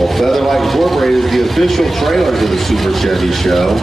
Incorporated is the official trailer to the Super Chevy Show.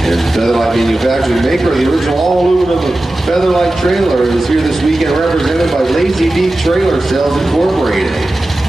And Featherlite Manufacturing, maker the original all-aluminum Featherlite trailer, is here this weekend represented by Lazy Beak Trailer Sales Incorporated.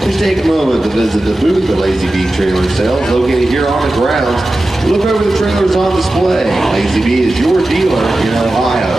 Please take a moment to visit the booth at Lazy Beak Trailer Sales, located here on the grounds. Look over the trailers on display. Lazy Bee is your dealer in Ohio.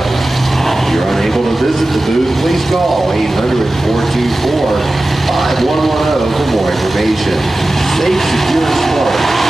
If you're unable to visit the booth, please call 800-424-5110 information. Safe, secure, and.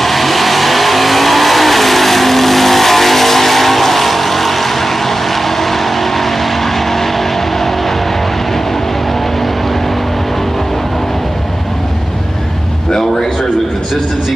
Bell Racers with consistency.